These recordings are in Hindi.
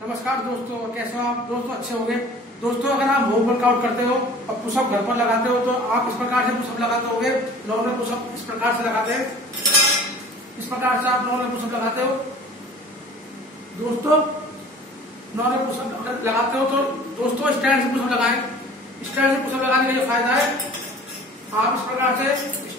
नमस्कार दोस्तों कैसे हो आप? दोस्तों, अच्छे हो गए दोस्तों, अगर आप होम वर्कआउट करते हो और पुशअप घर पर लगाते हो तो आप इस प्रकार से पुशअप लगाते होगे। नॉर्मल पुशअप इस प्रकार से लगाते हैं। इस प्रकार से आप नॉर्मल पुशअप लगाते हो। दोस्तों, नॉर्मल पुशअप अगर लगाते हो तो दोस्तों, स्टैंड से पुशअप लगाएँ। स्टैंड से पुशअप लगाने का ये फ़ायदा है, आप इस प्रकार से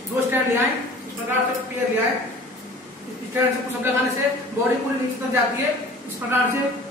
दो स्टैंड ले आए, इस प्रकार से पेयर ले आए। स्टैंड से पुशअप लगाने से बॉडी पूरी नीचे तक जाती है। इस प्रकार से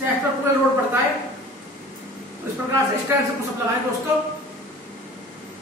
चेस्ट पर पूरा लोड पड़ता है। तो इस प्रकार से स्टैंड से पुशअप लगाएँ दोस्तों।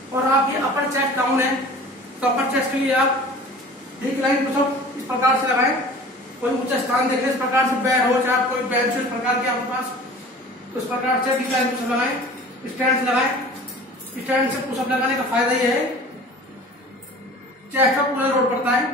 और आप ये अपर चेस्ट डाउन है तो अपर चेस्ट के लिए आप लाइन पुशअप इस प्रकार से लगाएँ। कोई ऊँचा स्थान देखे, इस प्रकार से बैर हो, चाहे कोई बेंच हो, इस प्रकार के आपके पास तो इस प्रकार से लाइन पुशअप लगाएँ, स्टैंड से लगाएँ। स्टैंड से पुशअप लगाने का फ़ायदा ये है चेस्ट का पूरा लोड पड़ता है।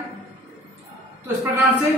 तो इस प्रकार से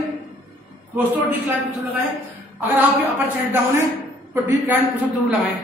दोस्तों डी क्लाइन पुशअप लगाएँ। अगर आपके अपर चेस्ट डाउन है तो डीप लाइन पुशअप ज़रूर लगाएँ।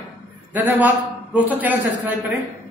धन्यवाद। दोस्तों चैनल सब्सक्राइब करें।